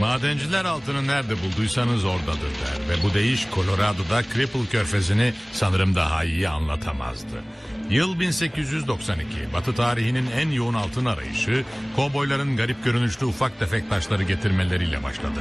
Madenciler altını nerede bulduysanız oradadır der. Ve bu deyiş Colorado'da Cripple körfezini sanırım daha iyi anlatamazdı. Yıl 1892. Batı tarihinin en yoğun altın arayışı, kovboyların garip görünüşlü ufak tefek taşları getirmeleriyle başladı.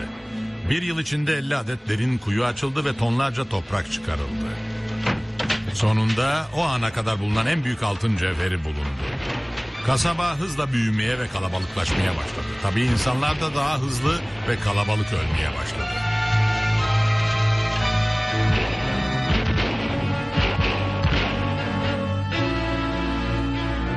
Bir yıl içinde 50 adet derin kuyu açıldı ve tonlarca toprak çıkarıldı. Sonunda o ana kadar bulunan en büyük altın cevheri bulundu. Kasaba hızla büyümeye ve kalabalıklaşmaya başladı. Tabii insanlar da daha hızlı ve kalabalık ölmeye başladı.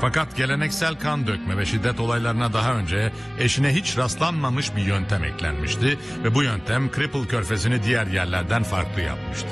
Fakat geleneksel kan dökme ve şiddet olaylarına daha önce eşine hiç rastlanmamış bir yöntem eklenmişti ve bu yöntem Cripple körfezini diğer yerlerden farklı yapmıştı.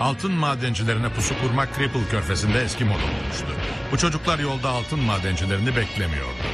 Altın madencilerine pusu kurmak Cripple körfezinde eski moda olmuştu. Bu çocuklar yolda altın madencilerini beklemiyordu.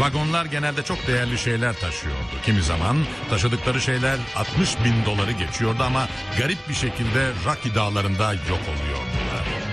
Vagonlar genelde çok değerli şeyler taşıyordu. Kimi zaman taşıdıkları şeyler 60 bin doları geçiyordu ama garip bir şekilde Rocky dağlarında yok oluyordular.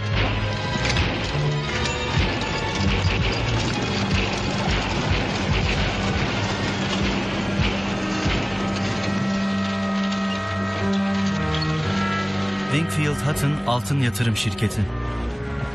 Wingfield Hutton altın yatırım şirketi.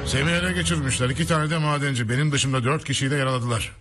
Semih ele geçirmişler. İki tane de madenci. Benim dışımda dört kişiyi de yaraladılar.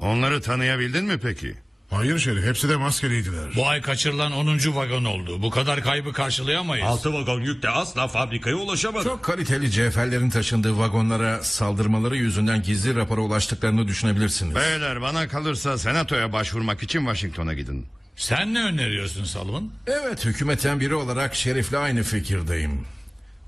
Onları tanıyabildin mi peki? Hayır Şerif. Hepsi de maskeliydiler. Bu ay kaçırılan 10. vagon oldu. Bu kadar kaybı karşılayamayız. Altı vagon yükle asla fabrikaya ulaşamadı. Çok kaliteli cevherlerin taşındığı vagonlara saldırmaları yüzünden gizli rapora ulaştıklarını düşünebilirsiniz. Beyler bana kalırsa senatoya başvurmak için Washington'a gidin. Sen ne öneriyorsun Salman? Evet hükümeten biri olarak Şerif'le aynı fikirdeyim.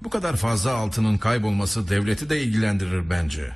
Bu kadar fazla altının kaybolması devleti de ilgilendirir bence.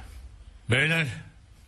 Beyler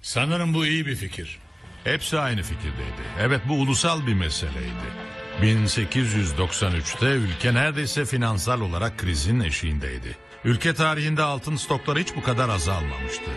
sanırım bu iyi bir fikir. Hepsi aynı fikirdeydi. Evet bu ulusal bir meseleydi. 1893'te ülke neredeyse finansal olarak krizin eşiğindeydi. Ülke tarihinde altın stokları hiç bu kadar azalmamıştı.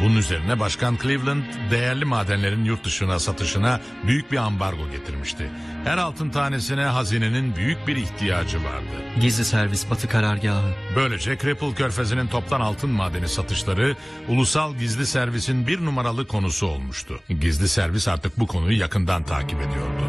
Bunun üzerine Başkan Cleveland değerli madenlerin yurt dışına satışına büyük bir ambargo getirmişti. Her altın tanesine hazinenin büyük bir ihtiyacı vardı. Gizli servis batı karargahı. Böylece Cripple Körfezi'nin toptan altın madeni satışları ulusal gizli servisin bir numaralı konusu olmuştu. Gizli servis artık bu konuyu yakından takip ediyordu.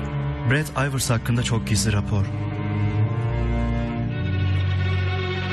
Brett Ivers hakkında çok gizli rapor.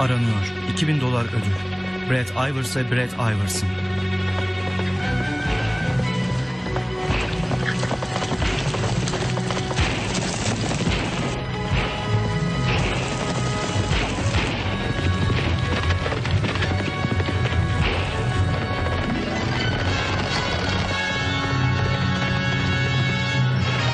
Aranıyor. 2000 dolar ödül. Brett Ivers ve Brett Iverson.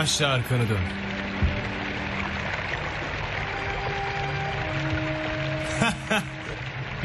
Yavaşça arkanı dön.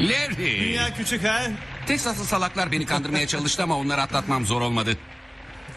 Larry. Dünya küçük ha? Teksaslı salaklar beni kandırmaya çalıştı ama onları atlatmam zor olmadı.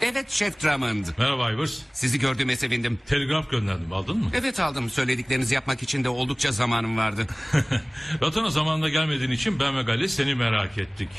Evet Şef Drummond. Merhaba Ivers. Sizi gördüğüme sevindim. Telgraf gönderdim aldın mı? Evet aldım. Söylediklerinizi yapmak için de oldukça zamanım vardı. Ratana zamanında gelmediğin için ben ve Galli seni merak ettik.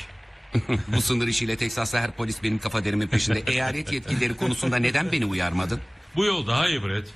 Bu sınır işiyle Teksas'ta her polis benim kafa derimin peşinde. Eyalet yetkilileri konusunda neden beni uyarmadın? Bu yol daha iyi Brett.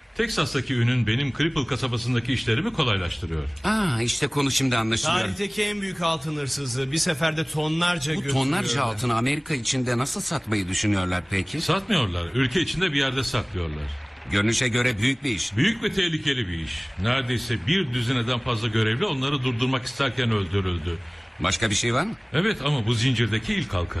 Texas'taki ünün benim Cripple kasabasındaki işlerimi kolaylaştırıyor. Aa işte konu şimdi anlaşılıyor. Tarihteki en büyük altın hırsızı bir seferde tonlarca Bu götürüyor. tonlarca altını Amerika içinde nasıl satmayı düşünüyorlar peki? Satmıyorlar. Ülke içinde bir yerde saklıyorlar. Görünüşe göre büyük bir iş. Büyük ve tehlikeli bir iş. Neredeyse bir düzineden fazla görevli onları durdurmak isterken öldürüldü. Başka bir şey var mı? Evet ama bu zincirdeki ilk halka.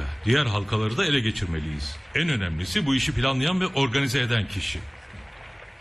Diğer halkaları da ele geçirmeliyiz. En önemlisi bu işi planlayan ve organize eden kişi.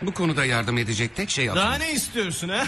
Bu konuda yardım edecek tek şey Daha ne istiyorsun ha?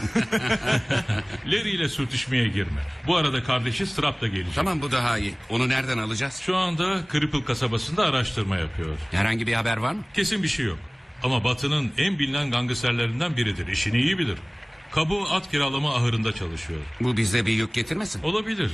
Larry ile sürtüşmeye girme. Bu arada kardeşi Strap da gelecek. Tamam bu daha iyi. Onu nereden alacağız? Şu anda Cripple kasabasında araştırma yapıyor. Herhangi bir haber var mı? Kesin bir şey yok. Ama Batı'nın en bilinen gangsterlerinden biridir. İşini iyi bilir. Kabu at kiralama ahırında çalışıyor. Bu bize bir yük getirmesin. Olabilir.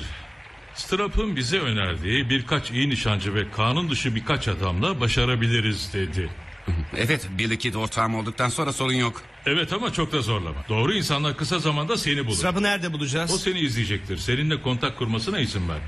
Strap'ın bize önerdiği birkaç iyi nişancı ve kanun dışı birkaç adamla başarabiliriz dedi. Evet Billy Kid ortağım olduktan sonra sorun yok. Evet ama çok da zorlama. Doğru insanlar kısa zamanda seni bulur. Sırapı nerede O bulacağız? seni izleyecektir. Seninle kontak kurmasına izin ver.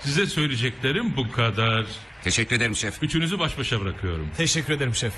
Size söyleyeceklerim bu kadar. Teşekkür ederim şef. Üçünüzü baş başa bırakıyorum. Teşekkür ederim şef.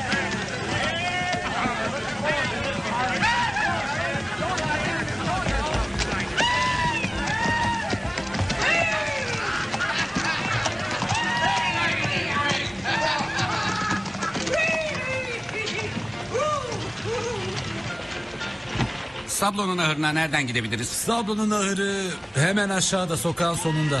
Sablonun ahırına nereden gidebiliriz? Sablonun ahırı hemen aşağıda sokağın sonunda.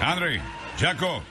Henry, Jaco.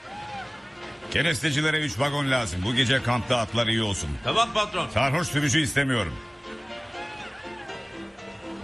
Kerestecilere üç vagon lazım. Bu gece kampta atlar iyi olsun. Tamam patron. Sarhoş sürücü istemiyorum.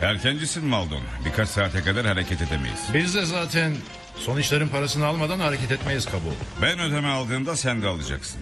Erkencisin Maldon. Birkaç saate kadar hareket edemeyiz. Biz de zaten son işlerin parasını almadan hareket etmeyiz kabul. Ben ödeme aldığımda sen de alacaksın.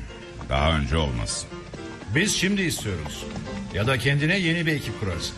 Daha önce olmaz. Biz şimdi istiyoruz. Ya da kendine yeni bir ekip kurarsın.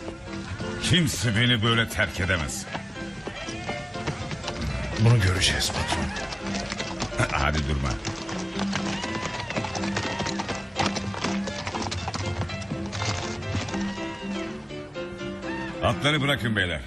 Kimse beni böyle terk edemez. Bunu göreceğiz patron. Hadi durma. Atları bırakın beyler.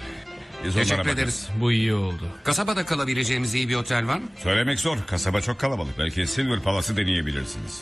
Biz onlara Teşekkür bakarız. ederiz. Bu iyi oldu. Kasabada kalabileceğimiz iyi bir otel var mı? Söylemek zor. Kasaba çok kalabalık. Belki Silver Palace'ı deneyebilirsiniz.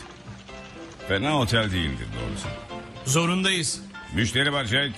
Fena otel değildir doğrusu. Zorundayız. Müşteri var Jack.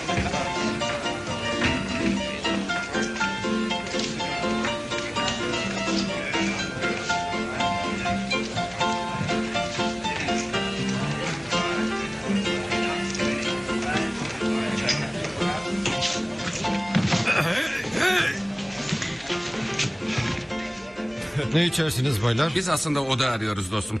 İçersiniz baylar? Biz aslında oda arıyoruz dostum.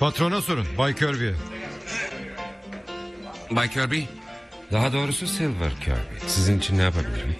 Patrona sorun. Bay Kirby. Bay Kirby. Daha doğrusu Silver Kirby. Sizin için ne yapabilirim?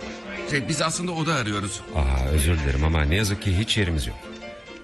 Şey, biz aslında oda arıyoruz. Aa, özür dilerim ama ne yazık ki hiç yerimiz yok.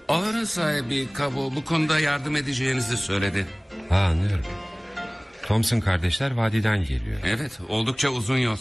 Ahırın sahibi Kabo bu konuda yardım edeceğinizi söyledi. Ha anlıyorum. Thompson kardeşler vadiden geliyor. Evet oldukça uzun yol.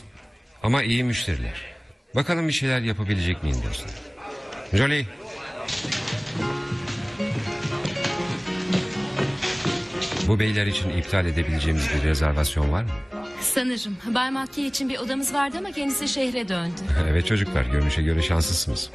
Ama iyi müşteriler. Bakalım bir şeyler yapabilecek miyim dostum. Jolie. Bu beyler için iptal edebileceğimiz bir rezervasyon var mı? Sanırım. Bay Mackey için bir odamız vardı ama kendisi şehre döndü. evet çocuklar görünüşe göre şanslısınız.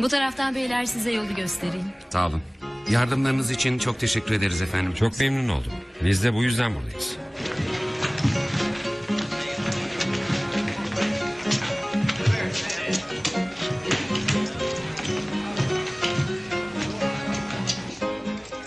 Bu taraftan beyler size yolu göstereyim. Sağ olun. Yardımlarınız için çok teşekkür ederiz efendim. Çok memnun oldum. Biz de bu yüzden buradayız.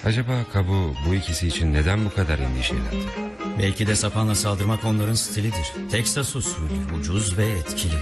Acaba Kabu bu ikisi için neden bu kadar endişelendi? Belki de sapanla saldırmak onların stilidir. Texas usulü, ucuz ve etkili.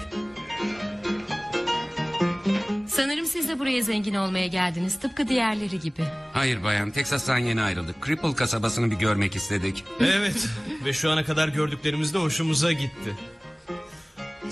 Sanırım siz de buraya zengin olmaya geldiniz. Tıpkı diğerleri gibi. Hayır bayan Teksas'tan yeni ayrıldık. Cripple kasabasını bir görmek istedik. Evet. Ve şu ana kadar gördüklerimiz de hoşumuza gitti.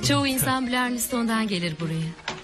Çoğu insan Blarnestone'dan gelir buraya.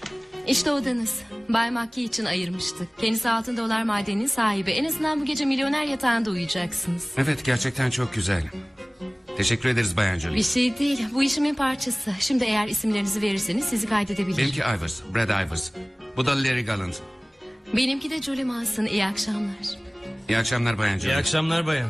İşte odanız. Bay Mackey için ayırmıştık. Kendisi altın dolar madeninin sahibi. En azından bu gece milyoner yatağında uyuyacaksınız. Evet gerçekten çok güzel. Teşekkür ederiz bayan Jolie. Bir şey değil. Bu işimin parçası. Şimdi eğer isimlerinizi verirseniz sizi kaydedebilirim. Benimki Ivers, Brad Ivers. Bu da Larry Gallant. Benimki de Julie Manson. İyi akşamlar. İyi akşamlar bayan Jolie. İyi akşamlar bayan.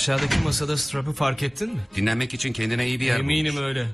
Aşağıdaki masada Strap'ı fark ettin mi? Dinlenmek için kendine iyi bir yer Eminim bulmuş. öyle.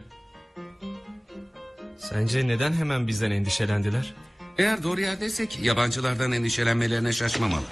Sence neden hemen bizden endişelendiler? Eğer doğru yerdeysek yabancılardan endişelenmelerine şaşmamalı.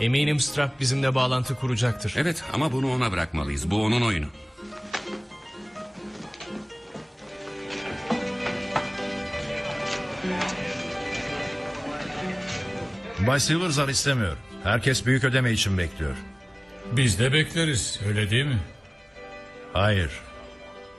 Eminim Strap bizimle bağlantı kuracaktır. Evet ama bunu ona bırakmalıyız. Bu onun oyunu. Bay Silverzar istemiyor. Herkes büyük ödeme için bekliyor. Biz de bekleriz öyle değil mi? Hayır.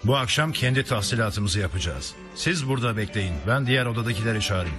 Bu akşam kendi tahsilatımızı yapacağız. Siz burada bekleyin. Ben diğer odadakileri çağırayım.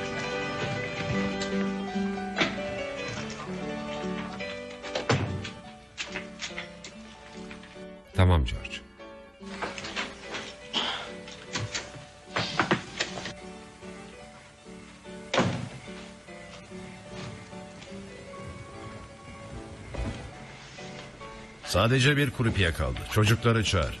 Sadece bir kurupiye kaldı. Çocukları çağır.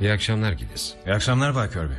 İyi akşamlar Giliz. İyi akşamlar Bay Kirby.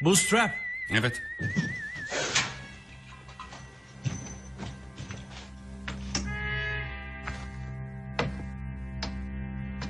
Bu Strap. Evet.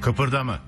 Kıpırdama.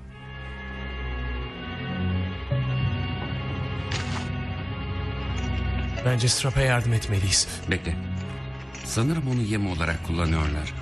Bence Strap'a yardım etmeliyiz. Bekle. Sanırım onu yem olarak kullanıyorlar.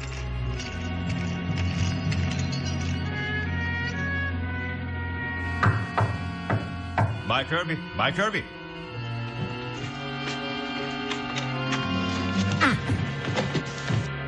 Bay Kirby, Bay Kirby.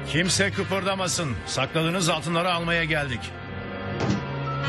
Kimse kıpırdamasın. Sakladığınız altınları almaya geldik.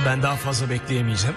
Ben daha fazla bekleyemeyeceğim.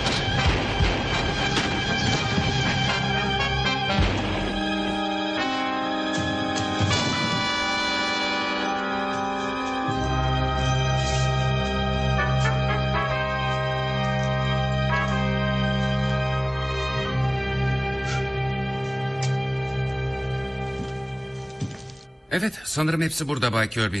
Sanırım hepsi burada Bay Kirby.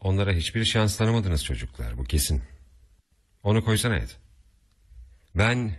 Onlara hiçbir şans tanımadınız çocuklar bu kesin. Onu koysana Ed. Ben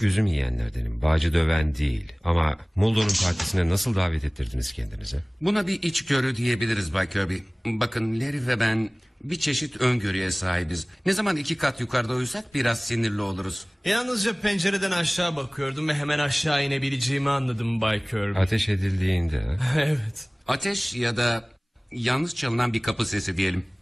üzüm yiyenlerdenim. Bağcı döven değil. Ama Muldo'nun partisine nasıl davet ettirdiniz kendinize? Buna bir içgörü diyebiliriz Bay Kirby. Bakın Larry ve ben bir çeşit öngörüye sahibiz. Ne zaman iki kat yukarıda uyusak biraz sinirli oluruz. Yalnızca pencereden aşağı bakıyordum ve hemen aşağı inebileceğimi anladım Bay Kirby. Ateş edildiğinde... evet. Ateş ya da yalnız çalınan bir kapı sesi diyelim.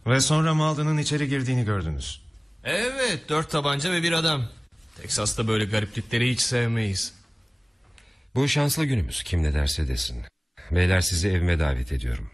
Ve sonra Malden'ın içeri girdiğini gördünüz. Evet dört tabanca ve bir adam. Teksas'ta böyle gariplikleri hiç sevmeyiz. Bu şanslı günümüz kim ne derse desin. Beyler sizi evime davet ediyorum.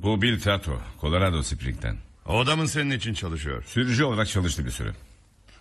Bu Bill Tato, Colorado Spring'den. O da mı senin için çalışıyor? Sürücü olarak çalıştı bir süre.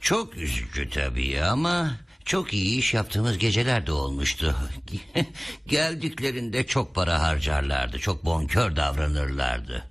Çok üzücü tabii ama çok iyi iş yaptığımız geceler de olmuştu. Geldiklerinde çok para harcarlardı. Çok bonkör davranırlardı.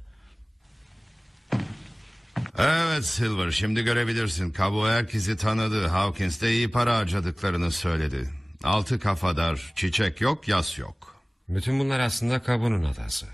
Evet Silver şimdi görebilirsin. Cabo herkesi tanıdı. Hawkins de iyi para harcadıklarını söyledi. Altı kafadar, çiçek yok, yas yok. Bütün bunlar aslında Kabu'nun hatası.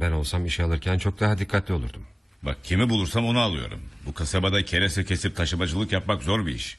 Ben olsam işe alırken çok daha dikkatli olurdum. Bak kimi bulursam onu alıyorum. Bu kasabada kerese kesip taşımacılık yapmak zor bir iş.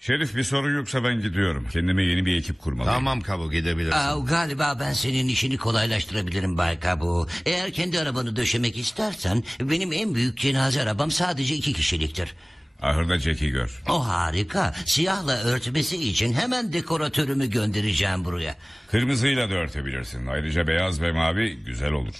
Şerif bir sorun yoksa ben gidiyorum. Kendime yeni bir ekip kurmalıyım. Tamam Kabu gidebilirsin. Aa, galiba ben senin işini kolaylaştırabilirim Bay Kabu. Eğer kendi arabanı döşemek istersen... ...benim en büyük cenaze arabam sadece iki kişiliktir. Ahırda Jack'i gör. O harika. Siyahla örtmesi için hemen dekoratörümü göndereceğim buraya. Kırmızıyla da örtebilirsin. Ayrıca beyaz ve mavi güzel olur.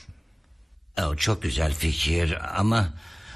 O çok güzel fikir ama...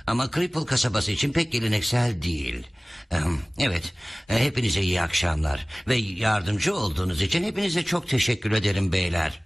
Ama Cripple kasabası için pek geleneksel değil. Ehm, Evet, e, hepinize iyi akşamlar. Ve yardımcı olduğunuz için hepinize çok teşekkür ederim beyler.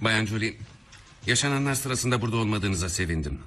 Bayan Julie, yaşananlar sırasında burada olmadığınıza sevindim.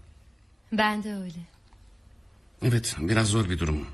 Ben de öyle. Evet, biraz zor bir durum.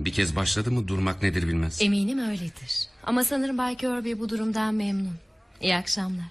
Bir kez başladı mı durmak nedir bilmez. Eminim öyledir. Ama sanırım Bay Kirby bu durumdan memnun. İyi akşamlar.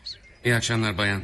İyi akşamlar bayan.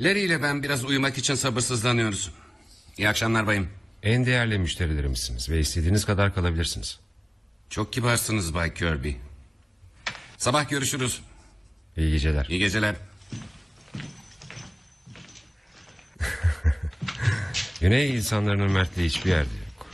Larry ile ben biraz uyumak için sabırsızlanıyoruz. İyi akşamlar bayım. En değerli müşterilerimizsiniz ve istediğiniz kadar kalabilirsiniz. Çok kibarsınız Bay Kirby. Sabah görüşürüz. İyi geceler. İyi geceler. Güney insanların mertliği hiçbir yerde yok.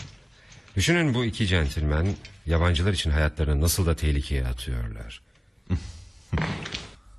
Düşünün bu iki centilmen yabancılar için hayatlarını nasıl da tehlikeye atıyorlar.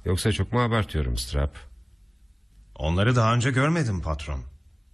Yoksa çok mu abartıyorum Strap? Onları daha önce görmedim patron.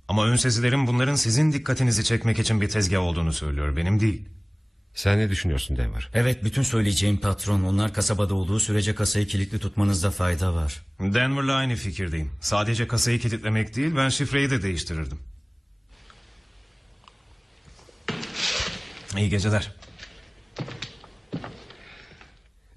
Ama ön sezilerim bunların sizin dikkatinizi çekmek için bir tezgah olduğunu söylüyor. Benim değil. Sen ne düşünüyorsun Denver? Evet bütün söyleyeceğim patron. Onlar kasabada olduğu sürece kasayı kilitli tutmanızda fayda var. Denver'la aynı fikirdeyim. Sadece kasayı kilitlemek değil ben şifreyi de değiştirirdim. İyi geceler.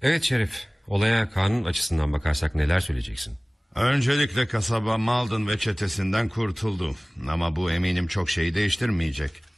Evet Şerif. Olaya kanun açısından bakarsak neler söyleyeceksin? Öncelikle kasaba Malden ve çetesinden kurtuldu. Ama bu eminim çok şeyi değiştirmeyecek.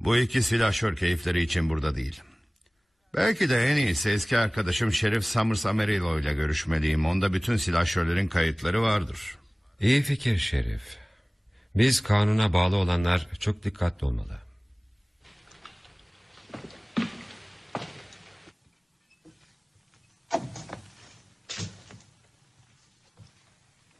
Bu iki silahşör keyifleri için burada değil. Belki de en iyisi eski arkadaşım Şerif Summers Amarillo ile görüşmeliyim. Onda bütün silahşörlerin kayıtları vardır. İyi fikir Şerif. Biz kanuna bağlı olanlar çok dikkatli olmalı.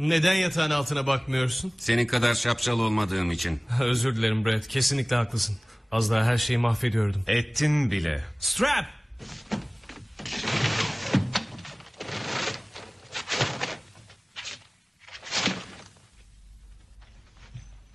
Neden yatağın altına bakmıyorsun? Senin kadar şapşal olmadığım için. Özür dilerim Brad. Kesinlikle haklısın. Az daha her şeyi mahvediyordum. Ettin bile. Strap!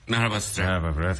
Merhaba Strap. Merhaba Brad.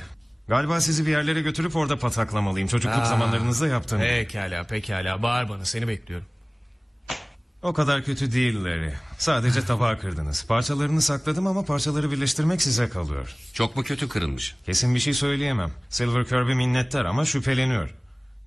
Galiba sizi bir yerlere götürüp orada pataklamalıyım. Çocukluk Aa. zamanlarınızda yaptığım. gibi. Pekala pekala. Bağır bana seni bekliyorum. O kadar kötü değil Larry. Sadece tabağı kırdınız. Parçalarını sakladım ama parçaları birleştirmek size kalıyor. Çok mu kötü kırılmış? Kesin bir şey söyleyemem. Silver Kirby minnettar ama şüpheleniyor.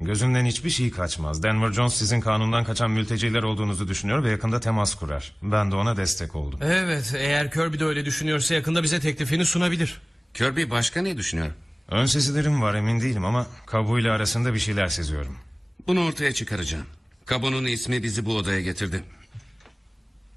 Gözümden hiçbir şey kaçmaz. Denver Jones sizin kanundan kaçan mülteciler olduğunuzu düşünüyor ve yakında temas kurar. Ben de ona destek oldum. Evet eğer Kirby de öyle düşünüyorsa yakında bize teklifini sunabilir. Kirby başka ne düşünüyor? Ön sezilerim var emin değilim ama Kabu ile arasında bir şeyler seziyorum. Bunu ortaya çıkaracağım. Kabunun ismi bizi bu odaya getirdi.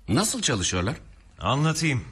Nasıl çalışıyorlar? Anlatayım.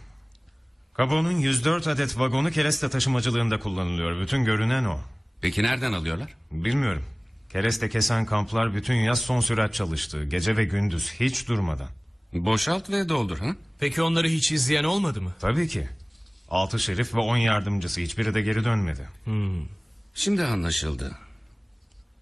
Kabu'nun 104 adet vagonu kereste taşımacılığında kullanılıyor. Bütün görünen o. Peki nereden alıyorlar? Bilmiyorum. Kereste kesen kamplar bütün yaz son sürat çalıştı. Gece ve gündüz hiç durmadan. Boşalt ve doldur ha? Peki onları hiç izleyen olmadı mı? Tabii ki. Altı şerif ve on yardımcısı hiçbiri de geri dönmedi. Hmm. Şimdi anlaşıldı.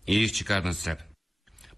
İyi iş çıkardın Strap.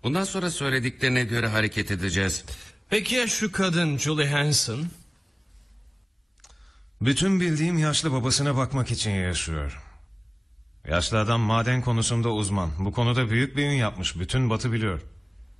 Bundan sonra söylediklerine göre hareket edeceğiz. Peki ya şu kadın Julie Hanson? Bütün bildiğim yaşlı babasına bakmak için yaşıyor. Yaşlı adam maden konusunda uzman. Bu konuda büyük bir ün yapmış. Bütün batı biliyor.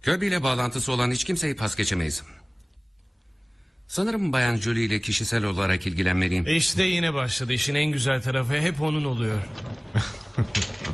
Kirby ile bağlantısı olan hiç kimseyi pas geçemeyiz. Sanırım Bayan Julie ile kişisel olarak ilgilenmeliyim. İşte yine başladı. İşin en güzel tarafı hep onun oluyor.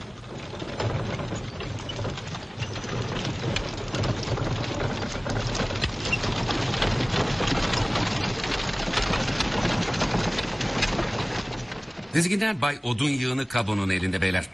Dizginler Bay Odun yığını kabunun elinde beyler.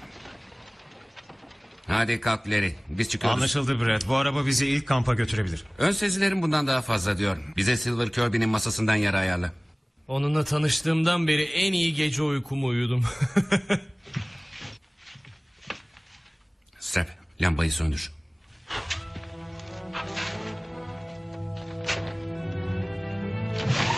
Hadi kalk Larry. Biz çıkıyoruz. Anlaşıldı Brad. Bu araba bizi ilk kampa götürebilir. Ön sezilerim bundan daha fazla diyor. Bize Silver Kirby'nin masasından yer ayarla. Onunla tanıştığımdan beri en iyi gece uykumu uyudum. Strap lambayı söndür.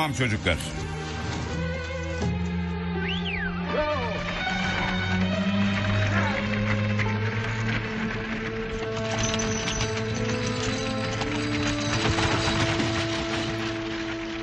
Tamam çocuklar.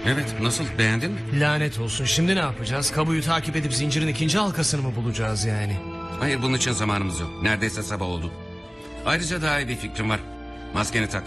Evet nasıl beğendin mi? Lanet olsun şimdi ne yapacağız? Kabuyu takip edip zincirin ikinci halkasını mı bulacağız yani? Hayır bunun için zamanımız yok. Neredeyse sabah oldu. Ayrıca daha iyi bir fikrim var. Maskeni tak.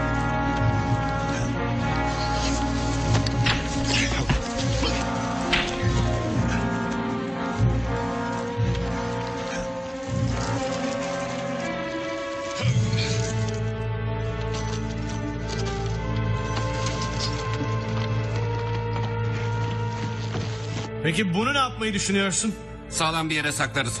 Peki bunu ne yapmayı düşünüyorsun? Sağlam bir yere saklarız.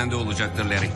Güvende olacaktır Larry.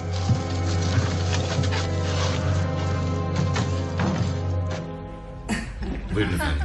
Buyurun efendim.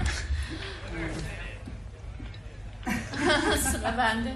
Sıra bende.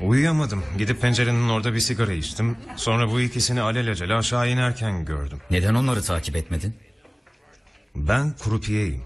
Uyuyamadım. Gidip pencerenin orada bir sigara içtim. Sonra bu ikisini alelacele aşağı inerken gördüm. Neden onları takip etmedin? Ben krupiyeyim.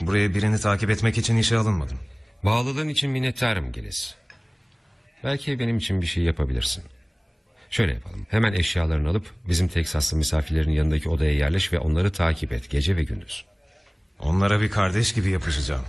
Buraya birini takip etmek için işe alınmadım. Bağlılığın için minnettarım Giliz. Belki benim için bir şey yapabilirsin. Şöyle yapalım. Hemen eşyalarını alıp bizim Teksaslı misafirlerin yanındaki odaya yerleş ve onları takip et gece ve gündüz. Onlara bir kardeş gibi yapışacağım.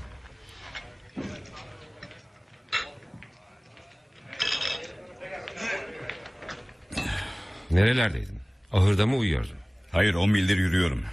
Nerelerdeydin? Ahırda mı uyuyordun? Hayır 10 mildir yürüyorum.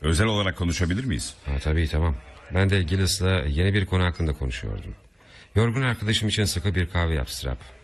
Özel olarak konuşabilir miyiz? Ha, tabii tamam. Ben de Gillis'la yeni bir konu hakkında konuşuyordum. Yorgun arkadaşım için sıkı bir kahve yap Strap.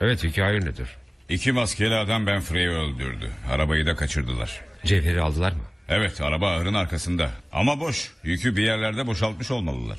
Evet hikaye nedir? İki maskeli adam Benfrey'i öldürdü. Arabayı da kaçırdılar. Cevheri aldılar mı? Evet araba ahırın arkasında. Ama boş. Yükü bir yerlerde boşaltmış olmalılar.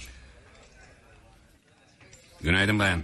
Günaydın bayan.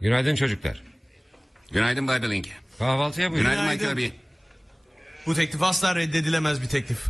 Günaydın çocuklar. Günaydın Bay Blink. Kahvaltıya buyurun. Günaydın Bay Kirby. Bu teklif asla reddedilemez bir teklif.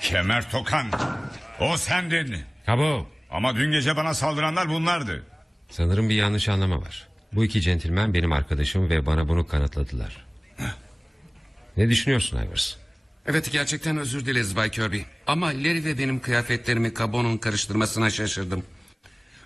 Kemer Tokan. O sendin. Kabo. Ama dün gece bana saldıranlar bunlardı. Sanırım bir yanlış anlama var. Bu iki centilmen benim arkadaşım ve bana bunu kanıtladılar. ne düşünüyorsun Ivers? Evet gerçekten özür dileriz Bay Kirby. Ama Larry ve benim kıyafetlerimi kabonun karıştırmasına şaşırdım.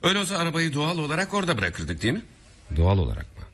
Öyle olsa arabayı doğal olarak orada bırakırdık değil mi? Doğal olarak mı?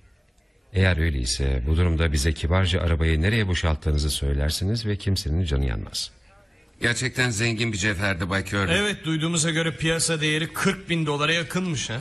Eğer öyleyse bu durumda bize kibarca arabayı nereye boşalttığınızı söylersiniz ve kimsenin canı yanmaz. Gerçekten zengin bir cevherdi Bay Kirby. Evet duyduğumuza göre piyasa değeri 40 bin dolara yakınmış ha.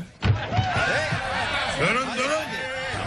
Durun durun.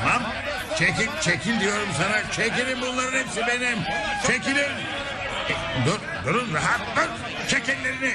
Tamam. Çekil çekil diyorum sana. Çekilin bunların hepsi benim. Çekilin. E, Dur durun rahat dur. Çek ellerini.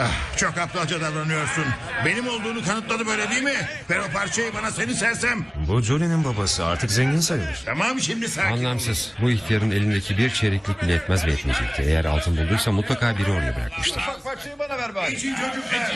Ah, çok aptalca davranıyorsun. Benim olduğunu kanıtladı böyle değil mi? Ver o parçayı bana seni sersem. Bu Jolie'nin babası artık zengin sayılır. Tamam şimdi sakin. Anlamsız. Bu ihtiyarın elindeki bir çeyreklik bile etmez ve etmeyecekti. Eğer altın bulduysa mutlaka biri oraya bırakmıştır. Parçayı bana ver bari. İçin çocuklar.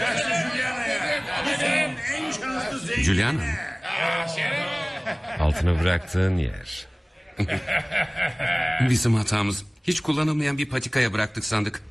Yaşlı Juliana'ya. Bu senin en şanslı zengin. Juliana mı? Altını bıraktığın yer. Bizim hatamız. Hiç kullanılmayan bir patikaya bıraktık sandık.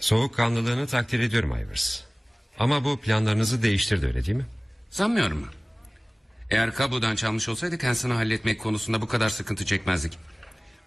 Soğukkanlılığını takdir ediyorum Ivers. Ama bu planlarınızı değiştirdi öyle değil mi? Sanmıyorum. Eğer kabudan çalmış olsaydı kendisini halletmek konusunda bu kadar sıkıntı çekmezdik.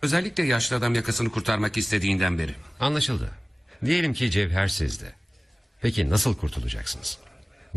Özellikle yaşlı adam yakasını kurtarmak istediğinden beri. Anlaşıldı. Diyelim ki cevher sizde. Peki nasıl kurtulacaksınız?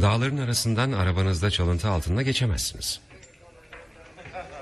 Dağların arasından arabanızda çalıntı altında geçemezsiniz.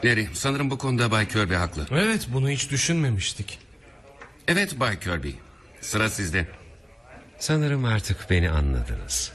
Larry sanırım bu konuda Bay Kirby haklı. Evet bunu hiç düşünmemiştik. Evet Bay Kirby. Sıra sizde. Sanırım artık beni anladınız.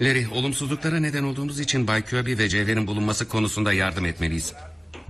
Larry olumsuzluklara neden olduğumuz için Bay Kirby ve Cevher'in bulunması konusunda yardım etmeliyiz.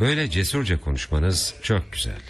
Böyle cesurca konuşmanız çok güzel.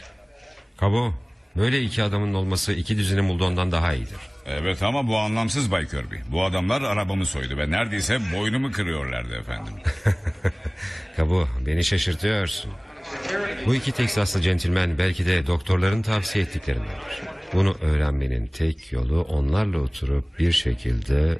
Kabo, böyle iki adamın olması iki düzine muldondan daha iyidir. Evet ama bu anlamsız Bay Kirby. Bu adamlar arabamı soydu ve neredeyse boynumu kırıyorlardı efendim. Kabo, beni şaşırtıyorsun. Bu iki Teksaslı centilmen belki de doktorların tavsiye ettiklerindendir. Bunu öğrenmenin tek yolu onlarla oturup bir şekilde...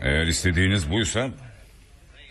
Eğer istediğiniz buysa...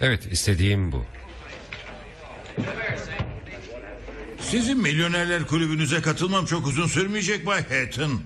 Evet, istediğim bu. Sizin milyonerler kulübünüze katılmam çok uzun sürmeyecek Bay Hatton.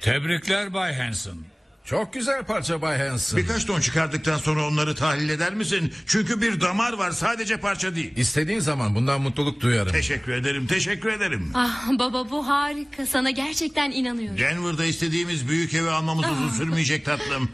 Tebrikler Bay Hanson. Çok güzel parça Bay Hanson. Birkaç ton çıkardıktan sonra onları tahlil eder misin? Çünkü bir damar var sadece parça değil. İstediğin zaman bundan mutluluk duyarım. Teşekkür ederim teşekkür ederim. Ah baba bu harika. Sana gerçekten inanıyorum. Denver'da istediğimiz büyük evi almamız uzun sürmeyecek tatlım.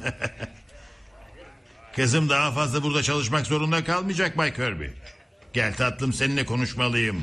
Kızım daha fazla burada çalışmak zorunda kalmayacak Bay Kirby. Gel tatlım seninle konuşmalıyım.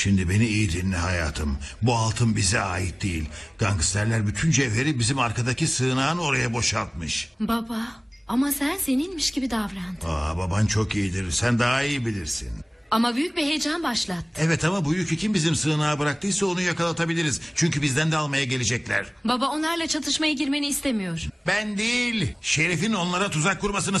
Şimdi beni iyi dinle hayatım. Bu altın bize ait değil. Gangsterler bütün cevheri bizim arkadaki sığınağın oraya boşaltmış. Baba ama sen seninmiş gibi davrandın. Aa, baban çok iyidir. Sen daha iyi bilirsin. Ama büyük bir heyecan başlattı. Evet ama bu yükü kim bizim sığınağa bıraktıysa onu yakalatabiliriz. Çünkü bizden de almaya gelecekler. Baba onlarla çatışmaya girmeni istemiyor. Ben değil. Şerif'in onlara tuzak kurmasını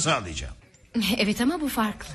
sağlayacağım. Evet ama bu farklı.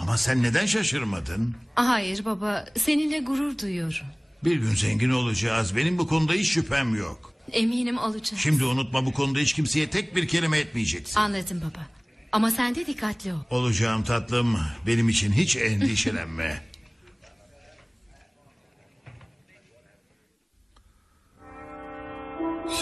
Ama sen neden şaşırmadın? Hayır baba seninle gurur duyuyorum. Bir gün zengin olacağız. Benim bu konuda hiç şüphem yok. Eminim olacak. Şimdi unutma bu konuda hiç kimseye tek bir kelime etmeyeceksin. Anladım baba. Ama sen de dikkatli ol. Olacağım tatlım. Benim için hiç endişelenme.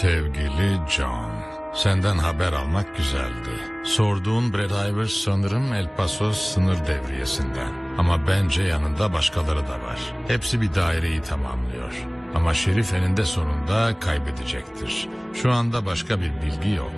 Sevgili John, senden haber almak güzeldi. Sorduğun Brad Ivers sanırım El Paso sınır devriyesinden. Ama bence yanında başkaları da var. Hepsi bir daireyi tamamlıyor. Ama Şerif eninde sonunda kaybedecektir. Şu anda başka bir bilgi yok.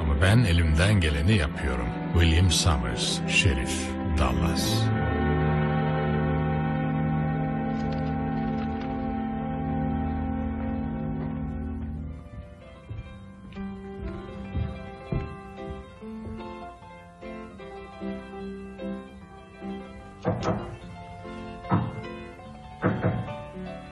Ama ben elimden geleni yapıyorum. William Summers, Şerif, Dallas.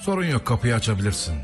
Sorun yok kapıyı açabilirsin.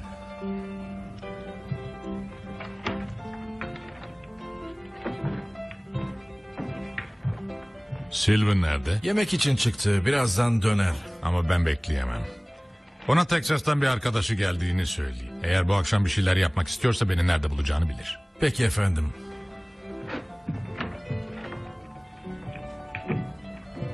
Sylvan nerede? Yemek için çıktı birazdan döner. Ama ben bekleyemem. Ona Texas'tan bir arkadaşı geldiğini söyleyeyim. Eğer bu akşam bir şeyler yapmak istiyorsa beni nerede bulacağını bilir. Peki efendim.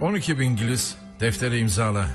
On iki bin İngiliz deftere imzala.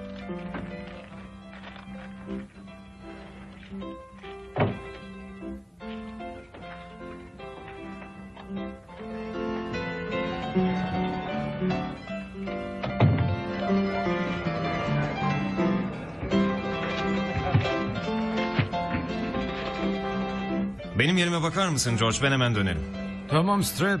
Benim yerime bakar mısın George? Ben hemen dönerim. Tamam Strap.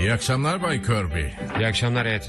İyi akşamlar Bay Kirby. İyi akşamlar Ed.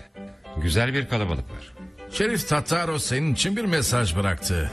Güzel bir kalabalık var. Şerif Tataro senin için bir mesaj bıraktı.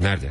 Nerede?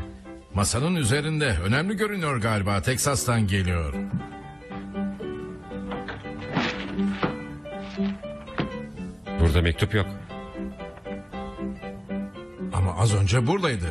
Masanın üzerinde. Önemli görünüyor galiba. Teksas'tan geliyor. Burada mektup yok. Az önce buradaydı.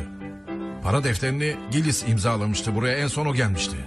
Para defterini Gillis imzalamıştı. Buraya en son o gelmişti.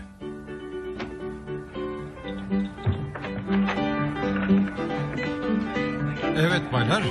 Evet baylar.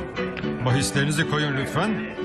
Bahislerinizi koyun lütfen.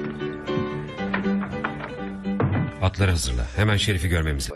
Atları hazırla. Hemen Şerif'i görmemiz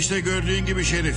işte gördüğün gibi Şerif.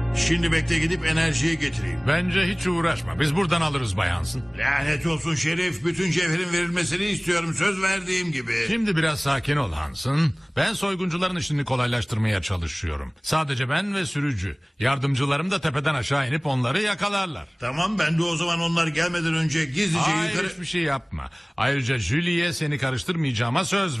Şimdi bekle gidip enerjiyi getireyim. Bence hiç uğraşma. Biz buradan alırız bayansın. Lanet olsun Şerif. Bütün cevherin verilmesini istiyorum. Söz verdiğim gibi. Şimdi biraz sakin ol Hansın. Ben soyguncuların işini kolaylaştırmaya çalışıyorum. Sadece ben ve sürücü. Yardımcılarım da tepeden aşağı inip onları yakalarlar. Tamam ben de o zaman onlar gelmeden önce gizlice Hayır yukarı... hiçbir şey yapma. Ayrıca Julie'ye seni karıştırmayacağıma söz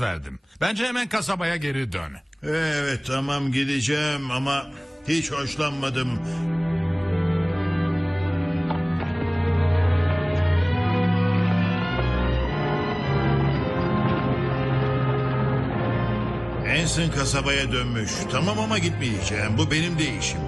verdim. Bence hemen kasabaya geri dön. Evet tamam gideceğim ama hiç hoşlanmadım. Ensign kasabaya dönmüş. Tamam ama gitmeyeceğim. Bu benim de işim.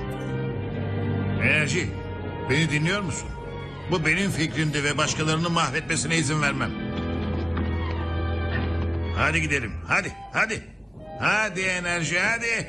Enerji, beni dinliyor musun? Bu benim fikrimdi ve başkalarının mahvetmesine izin vermem. Hadi gidelim. Hadi, hadi. Hadi enerji, hadi.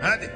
Hadi.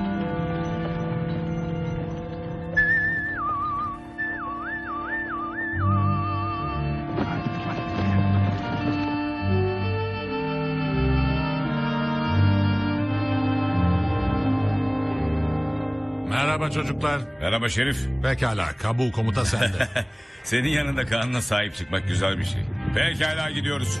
Merhaba çocuklar. Merhaba Şerif. Pekala kabul komuta sende. Senin yanında kanına sahip çıkmak güzel bir şey. Pekala gidiyoruz.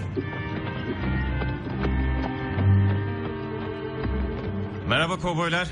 Merhaba kovboylar.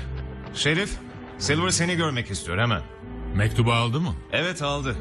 Şerif, Silver seni görmek istiyor hemen. Mektubu aldı mı? Evet aldı.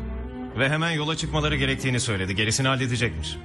Ve hemen yola çıkmaları gerektiğini söyledi. Gerisini halledecekmiş.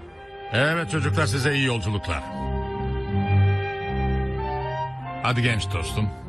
Evet çocuklar size iyi yolculuklar. Hadi genç dostum.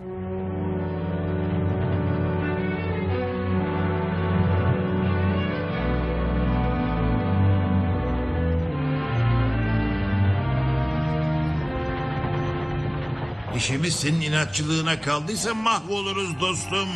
İşimiz senin inatçılığına kaldıysa mahvoluruz dostum.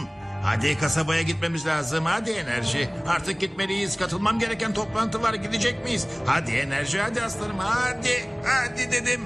Hadi kasabaya gitmemiz lazım. Hadi enerji. Artık gitmeliyiz. Katılmam gereken toplantı var. Gidecek miyiz? Hadi enerji. Hadi aslanım. Hadi. Hadi dedim.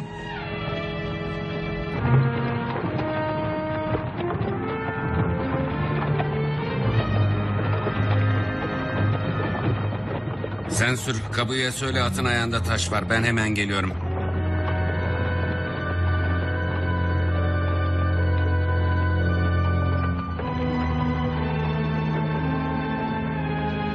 Sen sür kabuya söyle atın ayağında taş var ben hemen geliyorum.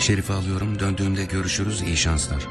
Şerif'i alıyorum döndüğümde görüşürüz iyi şanslar.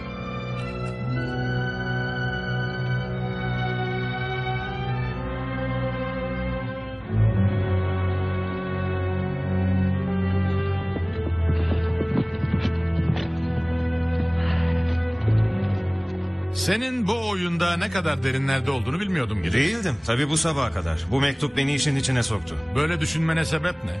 Senin bu oyunda ne kadar derinlerde olduğunu bilmiyordum gibi. Değildim. Tabii bu sabaha kadar. Bu mektup beni işin içine soktu. Böyle düşünmene sebep ne?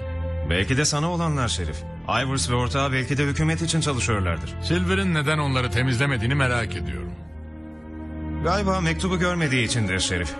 Belki de sana olanlar Şerif. Ivers ve ortağı belki de hükümet için çalışıyorlardır. Silver'ın neden onları temizlemediğini merak ediyorum. Galiba mektubu görmediği içindir Şerif.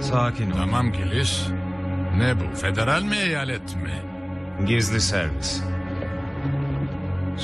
Sakin ol. Tamam Gilis. Ne bu? Federal mi eyalet mi? Gizli servis.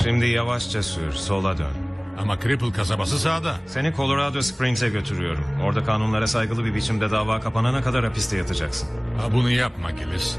Şimdi yavaşça sür, sola dön. Ama Cripple kasabası sağda. Seni Colorado Springs'e götürüyorum. Orada kanunlara saygılı bir biçimde dava kapanana kadar hapiste yatacaksın. Ha bunu yapma Gilis.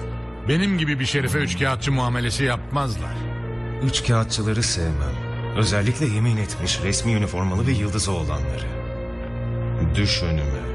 Benim gibi bir şerife üçkağıtçı muamelesi yapmazlar. Üç kağıtçıları sevmem. Özellikle yemin etmiş resmi üniformalı ve yıldızı olanları. Düş önüme.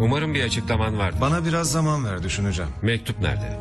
Umarım bir açıklaman vardır. Bana biraz zaman ver düşüneceğim. Mektup nerede?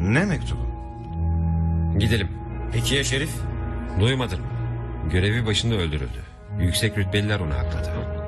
Ne mektubu? Gidelim. Peki ya Şerif? Duymadın mı? Görevi başında öldürüldü. Yüksek rütbeliler onu hakladı.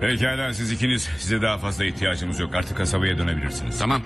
Pekala siz ikiniz size daha fazla ihtiyacımız yok. Artık kasabaya dönebilirsiniz. Tamam.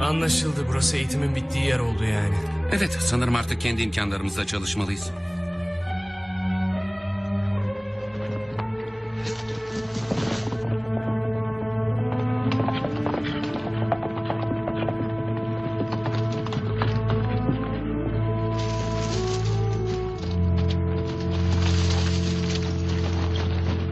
Anlaşıldı burası eğitimin bittiği yer oldu yani. Evet sanırım artık kendi imkanlarımızla çalışmalıyız.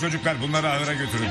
Çocuklar bunları ahıra götürün.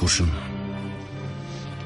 Kurşun.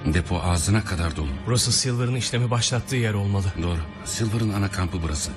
Depo ağzına kadar dolu. Burası Silver'ın işlemi başlattığı yer olmalı. Doğru. Silver'ın ana kampı burası.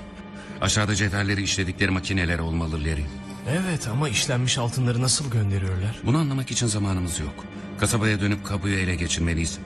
Aşağıda cevherleri işledikleri makineler olmalı Larry. Evet ama işlenmiş altınları nasıl gönderiyorlar? Bunu anlamak için zamanımız yok. Kasabaya dönüp kabuyu ele geçirmeliyiz.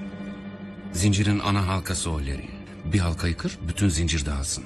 Zincirin ana halkası o Larry. Bir halkayı kır, bütün zincir dağılsın.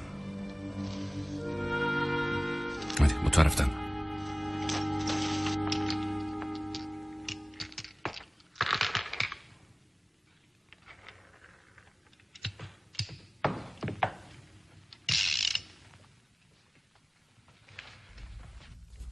Hadi bu taraftan.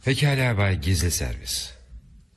Pekala Bay Gizli Servis.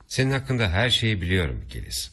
Senin hakkında her şeyi biliyorum Giliz.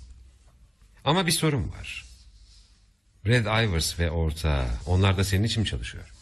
Ama bir sorun var. Red Ivers ve ortağı onlar da senin için mi çalışıyor?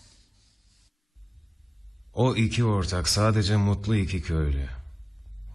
O iki ortak sadece mutlu iki köylü.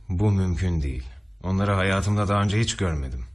Bu mümkün değil. Onları hayatımda daha önce hiç görmedim.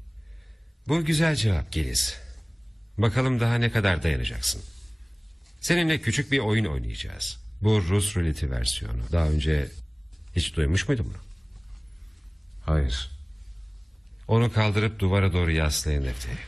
Bu güzel cevap Giliz. Bakalım daha ne kadar dayanacaksın. Seninle küçük bir oyun oynayacağız. Bu Rus ruleti versiyonu. Daha önce hiç duymuş muydun bunu? Hayır. Onu kaldırıp duvara doğru yaslayın defteri.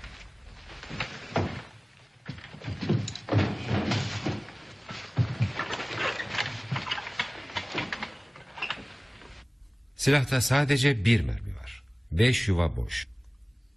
Silahta sadece bir mermi var. Beş yuva boş.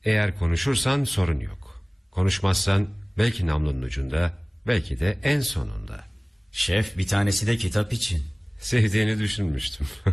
Eğer konuşursan sorun yok. Konuşmazsan belki namlunun ucunda, belki de en sonunda. Şef bir tanesi de kitap için. Sevdiğini düşünmüştüm.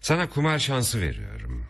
Sana kumar şansı veriyorum.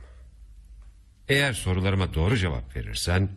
Eğer sorularıma doğru cevap verirsen...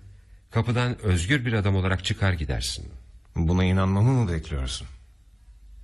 ...kapıdan özgür bir adam olarak çıkar gidersin. Buna inanmamı mı bekliyorsun?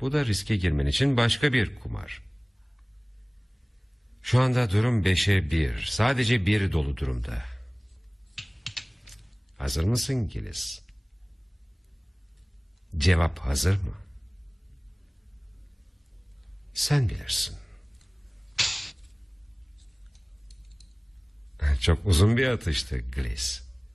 Bu da riske girmen için başka bir kumar. Şu anda durum beşe bir. Sadece bir dolu durumda. Hazır mısın Giliz? Cevap hazır mı? Sen bilirsin. Çok uzun bir atıştı Gliss.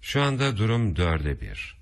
Şu anda durum dörde bir.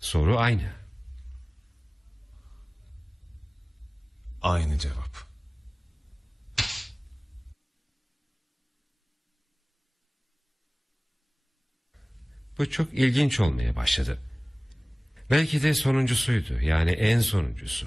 Soru aynı. Aynı cevap. Bu çok ilginç olmaya başladı. Belki de sonuncusuydu. Yani en sonuncusu.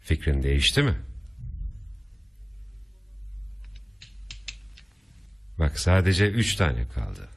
Fikrin değişti mi? Bak sadece üç tane kaldı.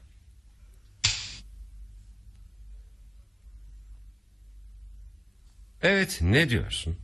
Evet ne diyorsun?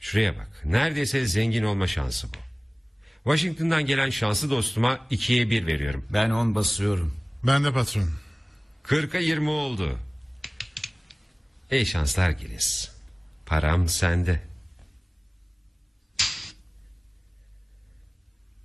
Şuraya bak. Neredeyse zengin olma şansı bu. Washington'dan gelen şanslı dostuma ikiye bir veriyorum. Ben on basıyorum. Ben de patron. Kırka yirmi oldu. İyi şanslar Giliz. Param sende.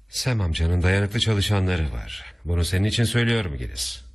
Sam amcanın dayanıklı çalışanları var. Bunu senin için söylüyorum Giliz.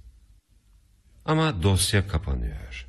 Ama dosya kapanıyor.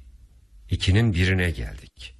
İkinin birine geldik.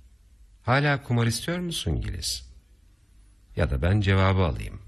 Hala kumar istiyor musun Giliz? Ya da ben cevabı alayım.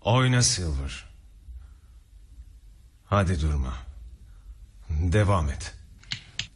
Oyna Silver. Hadi durma. Devam et.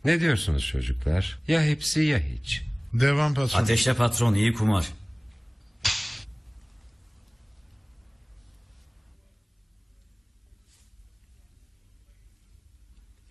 Ne diyorsunuz çocuklar? Ya hepsi ya hiç. Devam patron. Ateşle patron iyi kumar.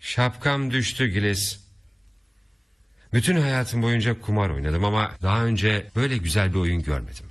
Şapkam düştü Giliz. Bütün hayatım boyunca kumar oynadım ama daha önce böyle güzel bir oyun görmedim.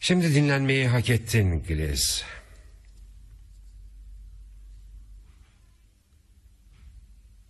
Şimdi dinlenmeyi hak ettin Giliz.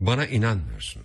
Bana inanmıyorsun.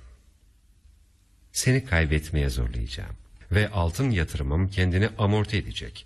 Seni kaybetmeye zorlayacağım. Ve altın yatırımım kendini amorti edecek.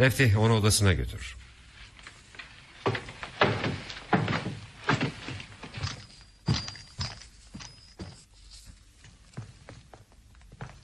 Lefty onu odasına götür.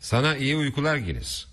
Sana iyi uykular Giliz.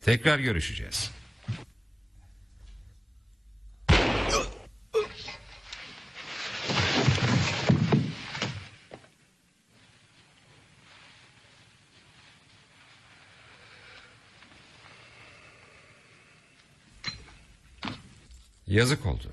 Tekrar görüşeceğiz. Yazık oldu.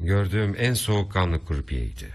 Gördüğüm en soğukkanlı kurbiyeydi.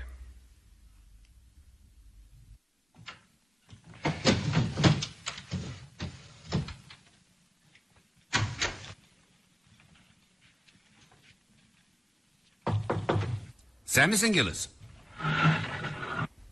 Sen misin Gillis?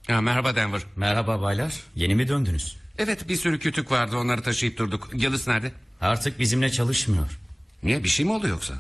Ya, merhaba Denver. Merhaba baylar. Yeni mi döndünüz? Evet bir sürü kütük vardı onları taşıyıp durduk. Gillis nerede? Artık bizimle çalışmıyor. Niye bir şey mi oldu yoksa?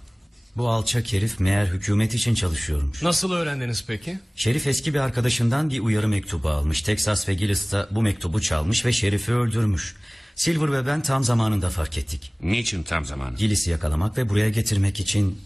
Bu alçak herif meğer hükümet için çalışıyormuş. Nasıl öğrendiniz peki? Şerif eski bir arkadaşından bir uyarı mektubu almış. Texas ve Gillis'ta bu mektubu çalmış ve Şerif'i öldürmüş. Silver ve ben tam zamanında fark ettik. Niçin tam zamanı? Gillis'i yakalamak ve buraya getirmek için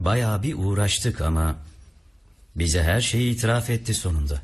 bayağı bir uğraştık ama bize her şeyi itiraf etti sonunda.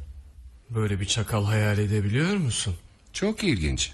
Böyle bir çakal hayal edebiliyor musun? Çok ilginç.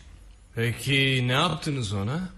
Peki ne yaptınız ona?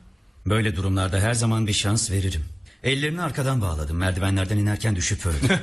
Böyle durumlarda her zaman bir şans veririm. Ellerini arkadan bağladım. Merdivenlerden inerken düşüp öldü.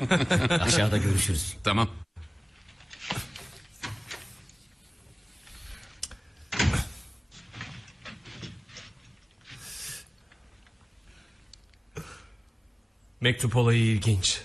Aşağıda görüşürüz. Tamam. Mektup olayı ilginç.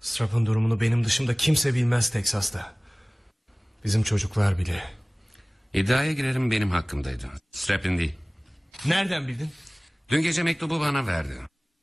Strap'ın durumunu benim dışımda kimse bilmez Teksas'ta. Bizim çocuklar bile. İddiaya girerim benim hakkımdaydı. Strap'in değil. Nereden bildin? Dün gece mektubu bana verdi.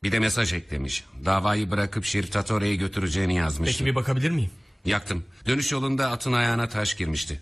Bir de mesaj eklemiş. Davayı bırakıp Şirtat'ı oraya götüreceğini yazmış. Peki bir bakabilir miyim? Yaktım. Dönüş yolunda atın ayağına taş girmişti.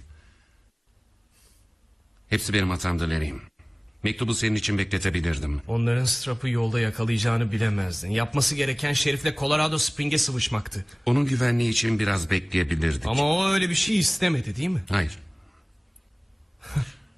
Hepsi benim hatamdı Larry'im. Mektubu senin için bekletebilirdim. Onların Strap'ı yolda yakalayacağını bilemezdin. Yapması gereken Şerif'le Colorado Spring'e sıvışmaktı. Onun güvenliği için biraz bekleyebilirdik. Ama o öyle bir şey istemedi değil mi? Hayır.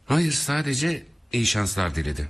Hayır sadece iyi şanslar diledi.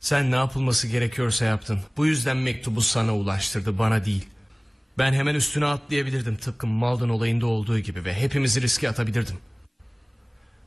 Sen ne yapılması gerekiyorsa yaptın. Bu yüzden mektubu sana ulaştırdı bana değil. Ben hemen üstüne atlayabilirdim tıpkı Malden olayında olduğu gibi ve hepimizi riske atabilirdim.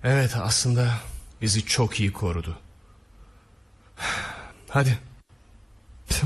Evet aslında bizi çok iyi korudu. Hadi.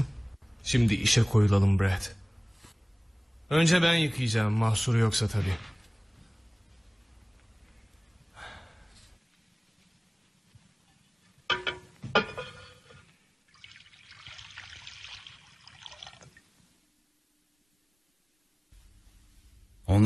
Şimdi işe koyulalım Brad. Önce ben yıkayacağım mahsuru yoksa tabii.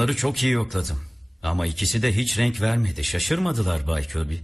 Onları çok iyi yokladım. Ama ikisi de hiç renk vermedi. Şaşırmadılar Bay Kirby.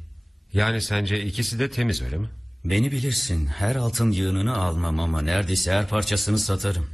Yani sence ikisi de temiz öyle mi? Beni bilirsin. Her altın yığınını almam ama neredeyse her parçasını satarım.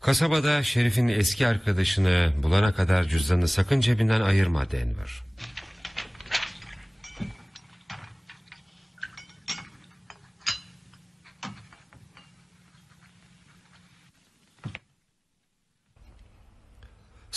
Kasabada Şerif'in eski arkadaşını bulana kadar cüzdanını sakın cebinden ayırma Denver.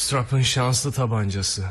Strap'ın şanslı tabancası.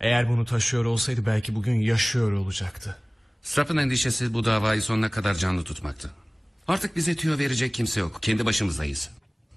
Eğer bunu taşıyor olsaydı belki bugün yaşıyor olacaktı. Strap'ın endişesi bu davayı sonuna kadar canlı tutmaktı. Artık bize tüyo verecek kimse yok. Kendi başımızdayız.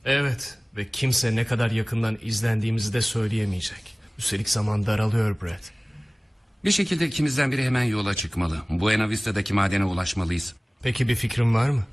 Evet ve kimse ne kadar yakından izlendiğimizi de söyleyemeyecek. Üstelik zaman daralıyor Brad. Bir şekilde ikimizden biri hemen yola çıkmalı. Buena Vista'daki madene ulaşmalıyız. Peki bir fikrin var mı?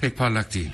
Pek parlak değil.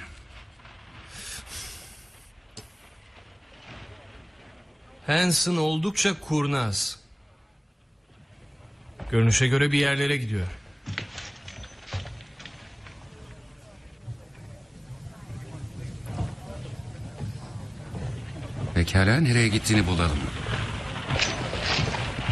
Hanson oldukça kurnaz. Görünüşe göre bir yerlere gidiyor. Pekala nereye gittiğini bulalım.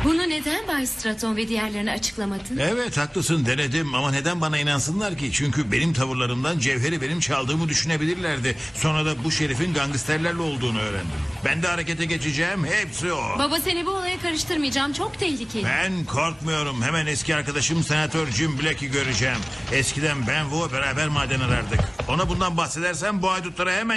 Bunu neden Bay Straton ve diğerlerine açıklamadın? Evet haklısın denedim ama neden bana inansınlar ki? Çünkü benim tavırlarımdan cevheri benim çaldığımı düşünebilirlerdi. Sonra da bu şerifin gangsterlerle olduğunu öğrendim. Ben de harekete geçeceğim hepsi o. Baba seni bu olaya karıştırmayacağım çok tehlikeli. Ben korkmuyorum. Hemen eski arkadaşım Senatör Jim Black'i göreceğim. Eskiden ben Vo beraber maden arardık. Ona bundan bahsedersem bu haydutları hemen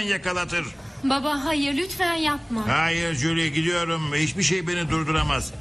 yakalatır. Baba hayır lütfen yapma. Hayır Julie gidiyorum. Hiçbir şey beni durduramaz.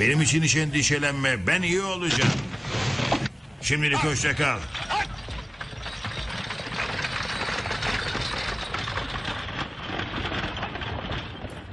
Benim için hiç endişelenme. Ben iyi olacağım. Şimdilik hoşça kal.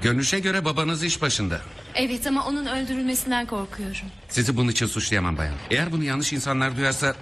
Görünüşe göre babanız iş başında. Evet ama onun öldürülmesinden korkuyorum. Sizi bunun için suçlayamam bayan. Eğer bunu yanlış insanlar duyarsa...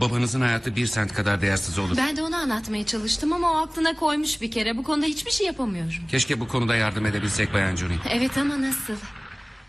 ...babanızın hayatı bir sent kadar değersiz olur. Ben de onu anlatmaya çalıştım ama o aklına koymuş bir kere. Bu konuda hiçbir şey yapamıyorum. Keşke bu konuda yardım edebilsek bayan Julie. Evet ama nasıl?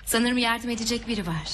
Sanırım yardım edecek biri var.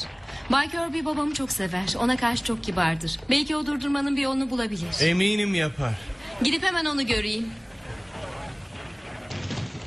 Bay Kirby babamı çok sever. Ona karşı çok kibardır. Belki o durdurmanın bir yolunu bulabilir. Eminim yapar. Gidip hemen onu göreyim.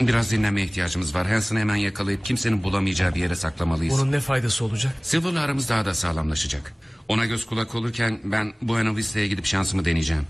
Biraz dinlenmeye ihtiyacımız var. Hanson'ı hemen yakalayıp kimsenin bulamayacağı bir yere saklamalıyız. Bunun ne faydası olacak? Silver'la aramız daha da sağlamlaşacak. Ona göz kulak olurken ben Buena Vista'ya gidip şansımı deneyeceğim.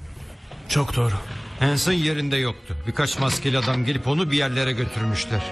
Çok doğru. Hanson yerinde yoktu. Birkaç maskeli adam gelip onu bir yerlere götürmüşler.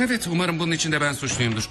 Evet umarım bunun için de ben suçluyumdur.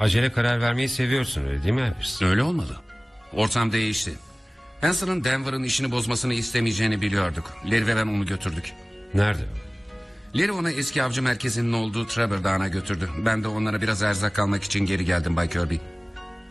Acele karar vermeyi seviyorsun öyle değil mi Ivers? Öyle olmalı. Ortam değişti. Hanson'ın Denver'ın işini bozmasını istemeyeceğini biliyorduk. Larry ve ben onu götürdük. Nerede Larry onu eski avcı merkezinin olduğu Trevor Dağı'na götürdü. Ben de onlara biraz erzak almak için geri geldim Bay Kirby.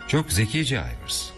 Çok zekice Ivers.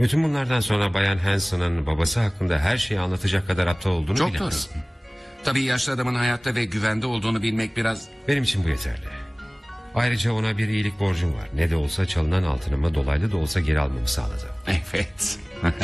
Bütün bunlardan sonra Bayan Hanson'ın babası hakkında her şeyi anlatacak kadar aptal olduğunu Çok bilemez. doğru. Tabii yaşlı adamın hayatta ve güvende olduğunu bilmek biraz... Benim için bu yeterli. Ayrıca ona bir iyilik borcum var. Ne de olsa çalınan altınımı dolaylı da olsa geri almamı sağladı. Evet.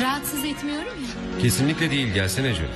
Rahatsız etmiyorum ya. Kesinlikle değil gelsene Joe.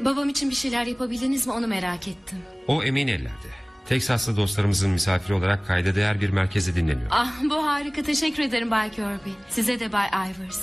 Babam için bir şeyler yapabildiniz mi onu merak ettim. O emin ellerde. Teksaslı dostlarımızın misafiri olarak kayda değer bir merkezde dinleniyor. Ah bu harika teşekkür ederim Bay Kirby. Size de Bay Ivers.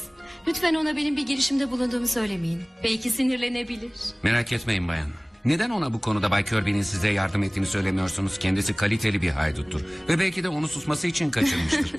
Lütfen ona benim bir girişimde bulunduğumu söylemeyin. Belki sinirlenebilir. Merak etmeyin bayan. Neden ona bu konuda Bay Kirby'nin size yardım ettiğini söylemiyorsunuz? Kendisi kaliteli bir hayduttur. Ve belki de onu susması için kaçırmıştır.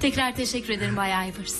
Tekrar teşekkür ederim Bay Ivers.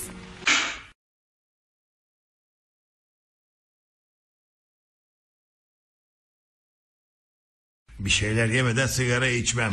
Bir şeyler yemeden sigara içmem.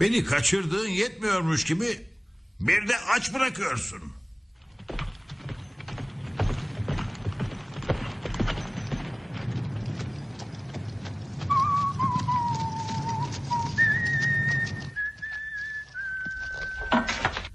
Beni kaçırdığın yetmiyormuş gibi bir de aç bırakıyorsun.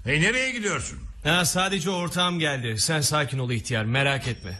Hey nereye gidiyorsun? Ha, sadece ortağım geldi. Sen sakin ol ihtiyar merak etme.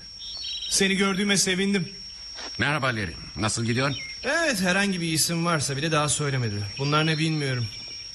Seni gördüğüme sevindim. Merhaba Larry. Nasıl gidiyor? Evet herhangi bir isim varsa bile daha söylemedi. Bunlar ne bilmiyorum.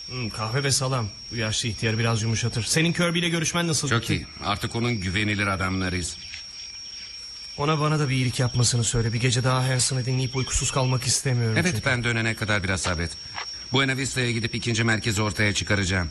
Hmm, kahve ve salam. Bu yaşlı ihtiyarı biraz yumuşatır. Senin Kirby ile görüşmen nasıl? Çok iyi. Artık onun güvenilir adamlarıyız. Ona bana da bir iyilik yapmasını söyle. Bir gece daha Hanson'ı dinleyip uykusuz kalmak istemiyorum. Evet çünkü. ben dönene kadar biraz sabret. Buena Vista'ya gidip ikinci merkezi ortaya çıkaracağım.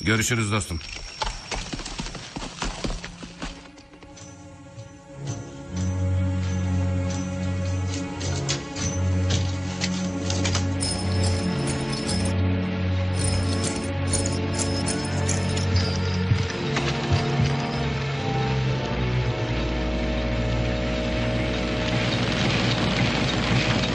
Görüşürüz dostum.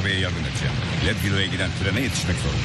Oraya yardım edeceğim. Leadville'e giden trene yetişmek zorundayız.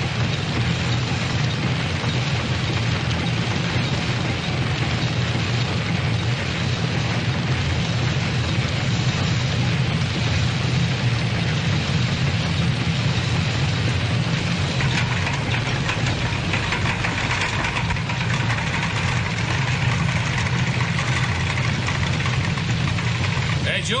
Joe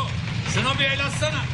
şuna bir el atsana.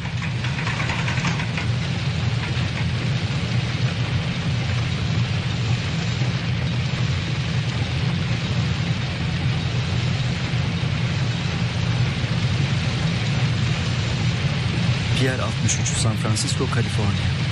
Pier 63 San Francisco, Kaliforniya.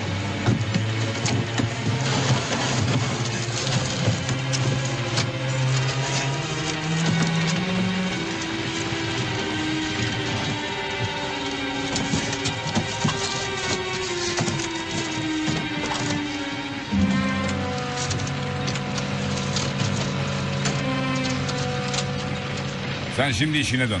Şimdi işine dön.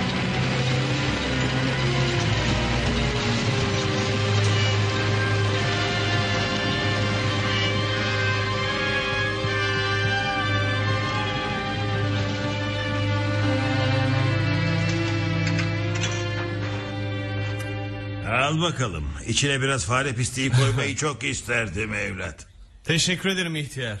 Bakalım. İçine biraz fare pisliği koymayı çok isterdim evlat. Teşekkür ederim ihtiyar.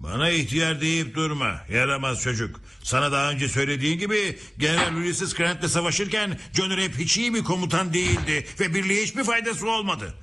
Bana ihtiyar deyip durma. Yaramaz çocuk. Sana daha önce söylediğim gibi General Ulysses Grant'le savaşırken John Rapp hiç iyi bir komutan değildi. Ve birliğe hiçbir faydası olmadı.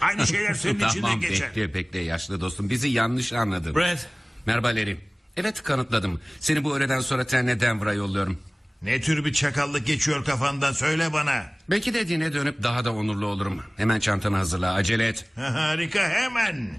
Aynı şeyler senin için de tamam geçer. bekle bekle yaşlı dostum bizi yanlış anladın. Brad. Merhaba Larry. Evet kanıtladım. Seni bu öğleden sonra trenle Denver'a yolluyorum. Ne tür bir çakallık geçiyor kafandan söyle bana. Belki de dine dönüp daha da onurlu olurum. Hemen çantanı hazırla acele et. Harika hemen.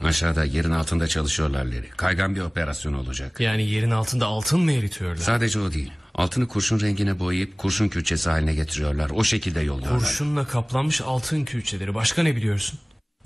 Aşağıda yerin altında çalışıyorlar Larry. Kaygan bir operasyon olacak. Yani yerin altında altın mı eritiyorlar? Sadece o değil. Altını kurşun rengine boyayıp kurşun külçesi haline getiriyorlar. O şekilde yolluyorlar. Kurşunla kaplanmış altın külçeleri. Başka ne biliyorsun?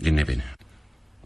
Dinle beni.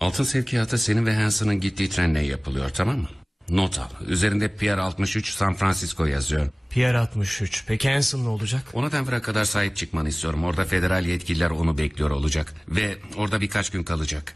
Altın sevkiyatı senin ve Hanson'ın gittiği trenle yapılıyor tamam mı? Not al. Üzerinde Pier 63 San Francisco yazıyor. Pier 63. Peki Hanson ne olacak? Ona Denver'a kadar sahip çıkmanı istiyorum. Orada federal yetkililer onu bekliyor olacak. Ve orada birkaç gün kalacak.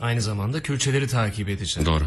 Aynı zamanda külçeleri takip edeceğim. Doğru.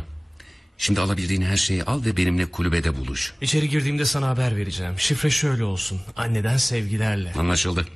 Şimdi alabildiğin her şeyi al ve benimle kulübede buluş. İçeri girdiğimde sana haber vereceğim. Şifre şöyle olsun. Anneden sevgilerle. Anlaşıldı.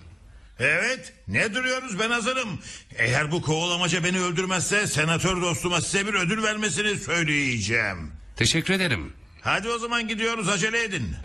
Evet ne duruyoruz ben hazırım. Eğer bu kovalamaca beni öldürmezse senatör dostuma size bir ödül vermesini söyleyeceğim. Teşekkür ederim. Hadi o zaman gidiyoruz acele edin.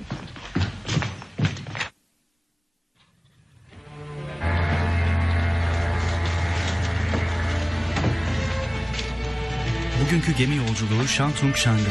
Bugünkü gemi yolculuğu Shantung Şangay.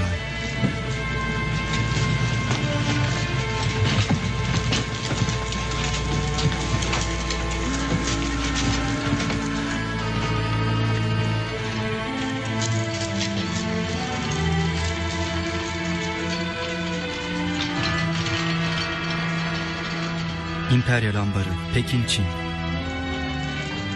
İmperyal Ambarı, Pekin, Çin.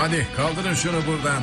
Hadi kaldırın şunu buradan.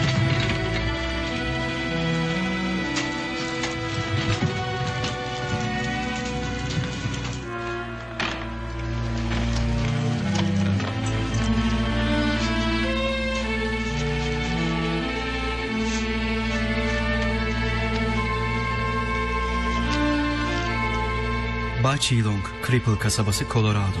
Bay Cheelong, Cripple kasabası Colorado.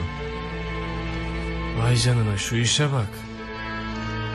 Vay canına şu işe bak.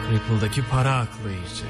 Cripple'daki para aklı iyice.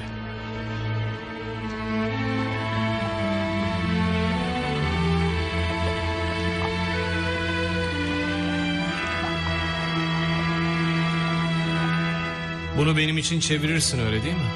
Bunu benim için çevirirsin öyle değil mi?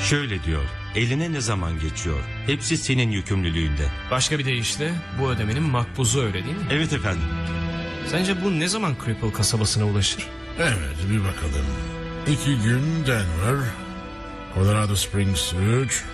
Şöyle diyor. Eline ne zaman geçiyor? Hepsi senin yükümlülüğünde. Başka bir deyişle bu ödemenin makbuzu öyle değil mi? Evet efendim. Sence bu ne zaman Cripple kasabasına ulaşır? Evet bir bakalım. İki gün Denver, Colorado Springs 3.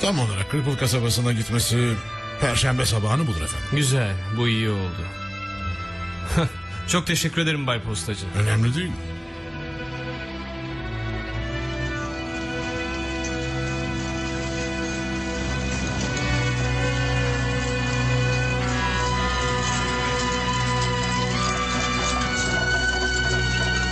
Tam olarak Cripple kasabasına gitmesi Perşembe sabahını bulur efendim. Güzel bu iyi oldu. Çok teşekkür ederim Bay Postacı. Önemli değil.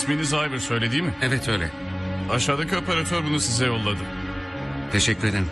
İsminiz Ivers öyle değil mi? Evet öyle. Aşağıdaki operatör bunu size yolladı. Teşekkür ederim.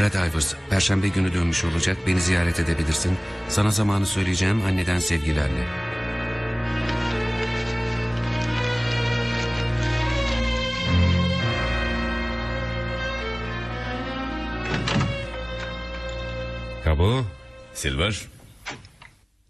Brad Ivers, Perşembe günü dönmüş olacak. Beni ziyaret edebilirsin. Sana zamanı söyleyeceğim. Anneden sevgilerle. Silver.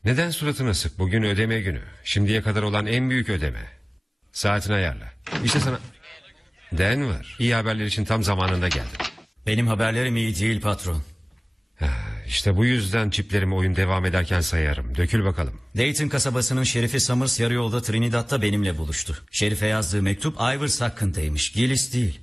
Neden suratını sık? Bugün ödeme günü. Şimdiye kadar olan en büyük ödeme. Saatini ayarla. İşte sana... Denver. İyi haberler için tam zamanında geldim. Benim haberlerim iyi değil patron. İşte bu yüzden çiplerimi oyun devam ederken sayarım. Dökül bakalım. Dayton kasabasının şerifi Summers yarı yolda Trinidad'da benimle buluştu. Şerife yazdığı mektup Ivers hakkındaymış. Gillis değil.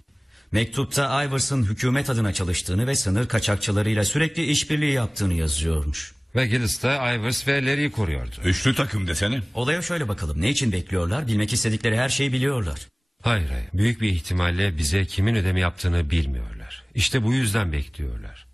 Mektupta Ivers'ın hükümet adına çalıştığını ve sınır kaçakçılarıyla sürekli işbirliği yaptığını yazıyormuş. Ve Gillis de Ivers ve Larry'i koruyordu. Üçlü takım desene. Olaya şöyle bakalım. Ne için bekliyorlar? Bilmek istedikleri her şeyi biliyorlar. Hayır hayır. Büyük bir ihtimalle bize kimin ödeme yaptığını bilmiyorlar. İşte bu yüzden bekliyorlar.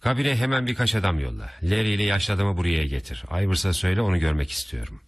Kabine hemen birkaç adam yolla. Larry ile yaşlı adamı buraya getir. Ivers'a söyle onu görmek istiyorum.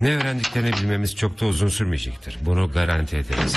Ne öğrendiklerini bilmemiz çok da uzun sürmeyecektir. Bunu garanti ederiz.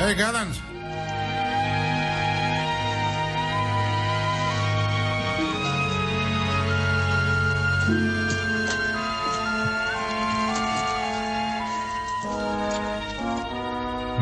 Hey Gallant.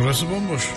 Burası bomboş.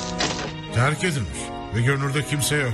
Terk edilmiş. Ve görünürde kimse yok.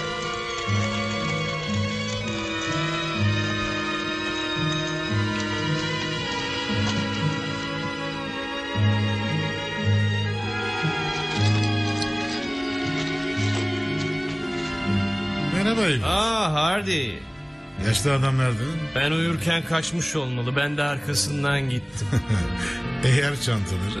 Yaşlı adam nerede? Ben uyurken kaçmış olmalı. Ben de arkasından gittim. Eğer çantaları.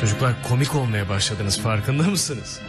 Çocuklar komik olmaya başladınız farkında mısınız?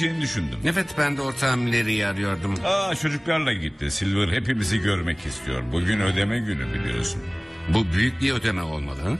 Olabileceğini düşündüm. Evet ben de ortağım Larry'i arıyordum. Aa çocuklarla gitti. Silver hepimizi görmek istiyor. Bugün ödeme günü biliyorsun. Bu büyük bir ödeme olmalı. ha?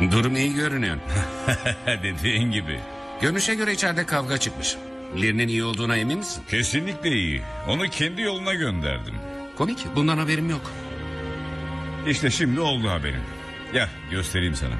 Durum iyi görünüyor. Dediğin gibi. Görünüşe göre içeride kavga çıkmış. Lear'nin iyi olduğuna emin misin? Kesinlikle iyi. Onu kendi yoluna gönderdim. Komik. Bundan haberim yok. İşte şimdi oldu haberin. Gel göstereyim sana.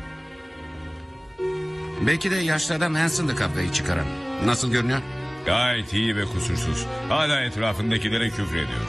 Belki de yaşlı adam Hanson'dı kavgayı çıkaran. Nasıl görünüyor? Gayet iyi ve kusursuz. Hala etrafındakilere küfür ediyor.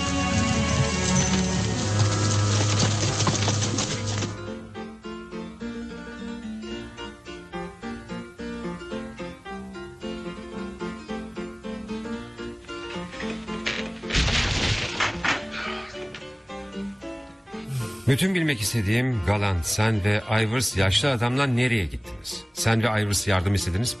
Bütün bilmek istediğim Galant, sen ve Ivers yaşlı adamla nereye gittiniz? Sen ve Ivers yardım istediniz mi?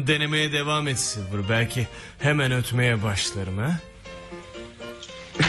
Denemeye devam et Silver. Belki hemen ötmeye başlarım ha.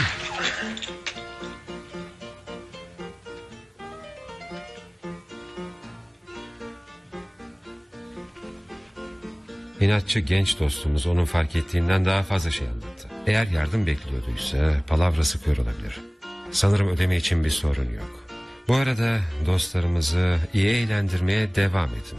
İnatçı genç dostumuz onun fark ettiğinden daha fazla şey anlattı. Eğer yardım bekliyorduysa palavra sıkıyor olabilir. Sanırım ödeme için bir sorun yok. Bu arada dostlarımızı iyi eğlendirmeye devam edin.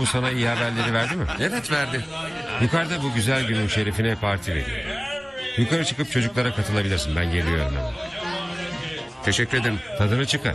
Kabu sana iyi haberleri verdi mi? Evet verdi. Yukarıda bu güzel günün şerifine parti veriyor. Yukarı çıkıp çocuklara katılabilirsin. Ben geliyorum hemen. Teşekkür ederim. Tadını çıkar.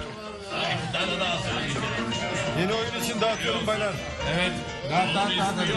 Yeni oyun için dağıtıyorum baylar. Evet. Dağıt dağıt dağıt.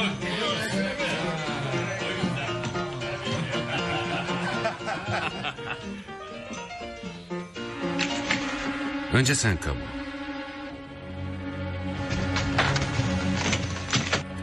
Önce sen kabul.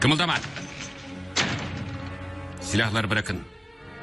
Kımıldama. Silahları bırakın.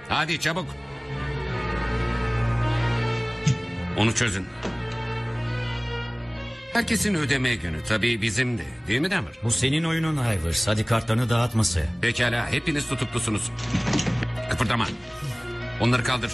Hadi çabuk. Onu çözün. Herkesin ödeme günü. Tabii bizim de. Değil mi Demir? Bu senin oyunun Ivers. Hadi kartlarını dağıt masaya. Pekala hepiniz tutuklusunuz. Kıpırdama. Onları kaldır.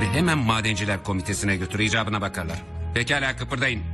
Ve hemen madenciler komitesine götür icabına bakarlar. Pekala kıpırdayın.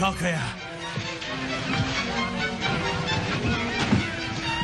Kalkaya.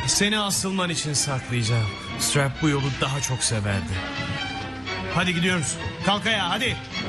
Seni asılman için saklayacağım. Strap bu yolu daha çok severdi. Hadi gidiyoruz. Kalkaya hadi. Hadi.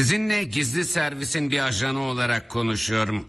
Sizinle gizli servisin bir ajanı olarak konuşuyorum.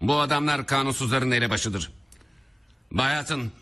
Bu adamlar kanunsuzların elebaşıdır. Bayatın.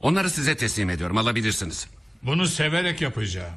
Onları size teslim ediyorum alabilirsiniz. Bunu severek yapacağım.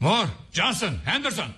Moore, Johnson, Henderson.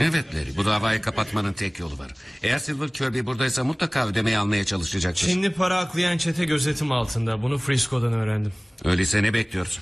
Evet Larry bu davayı kapatmanın tek yolu var. Eğer Silver Kirby buradaysa mutlaka ödemeyi almaya çalışacaktır. Çinli para aklayan çete gözetim altında. Bunu Frisco'dan öğrendim. Öyleyse ne bekliyoruz?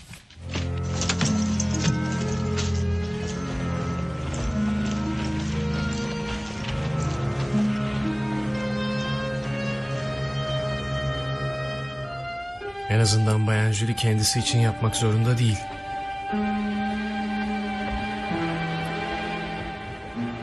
En azından Bayan Julie kendisi için yapmak zorunda değil.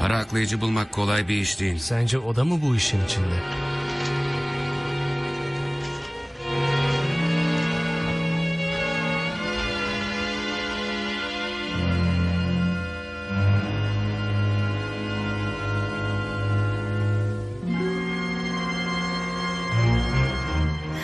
Para aklayıcı bulmak kolay bir iş değil. Sence o da mı bu işin içinde?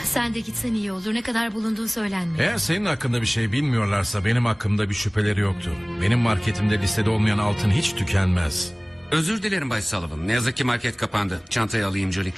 Sen de gitsen iyi olur. Ne kadar bulunduğun söylenmiyor. Eğer senin hakkında bir şey bilmiyorlarsa benim hakkımda bir şüpheleri yoktur. Benim marketimde listede olmayan altın hiç tükenmez. Özür dilerim Bay Sullivan. Ne yazık ki market kapandı. Çantayı alayım Julie.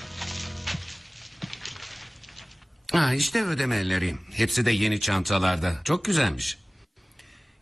Ha işte ödemeleri. Hepsi de yeni çantalarda. Çok güzelmiş.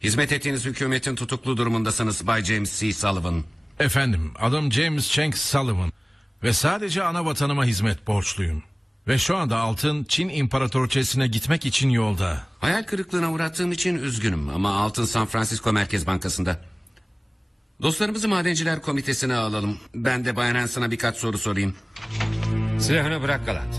Hizmet ettiğiniz hükümetin tutuklu durumundasınız Bay James C. Sullivan. Efendim adım James Shanks Sullivan ve sadece ana vatanıma hizmet borçluyum. Ve şu anda altın Çin İmparatoriçesine gitmek için yolda. Hayal kırıklığına uğrattığım için üzgünüm ama altın San Francisco Merkez Bankası'nda. Dostlarımızı Madenciler Komitesi'ne alalım. Ben de Bayan Hanson'a birkaç soru sorayım. Silahını bırak Galant.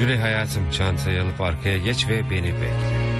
Julie hayatım çantayı alıp arkaya geç ve beni bekle.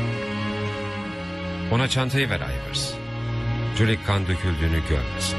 Ona çantayı ver Ivers. Julie kan döküldüğünü görmesin.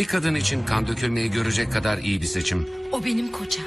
Bir kadın için kan dökülmeyi görecek kadar iyi bir seçim. O benim kocam.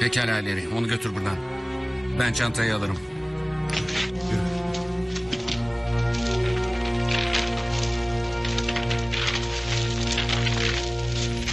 Pekala Larry onu götür buradan. Ben çantayı alırım.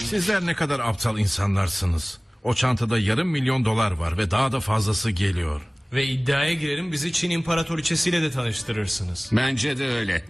Sizler ne kadar aptal insanlarsınız. O çantada yarım milyon dolar var ve daha da fazlası geliyor. Ve iddiaya girerim bizi Çin İmparatoriçesiyle de tanıştırırsınız. Bence de öyle.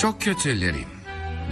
Çok kötü Larry.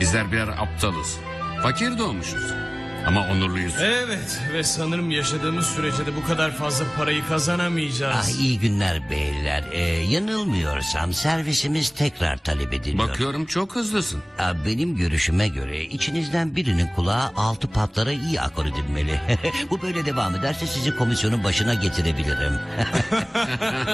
Bizler birer aptalız. Fakir doğmuşuz. Ama onurluyuz. Evet ve sanırım yaşadığımız sürece de bu kadar fazla parayı kazanamayacağız. Ah, iyi günler beyler. Ee, yanılmıyorsam servisimiz tekrar talep ediliyor. Bakıyorum çok hızlısın. Ah, benim görüşüme göre içinizden birinin kulağı altı patlara iyi akor edilmeli. Bu böyle devam ederse sizi komisyonun başına getirebilirim.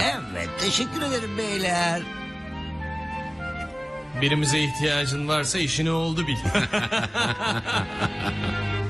evet teşekkür ederim beyler. Birimize ihtiyacın varsa işini oldu bil.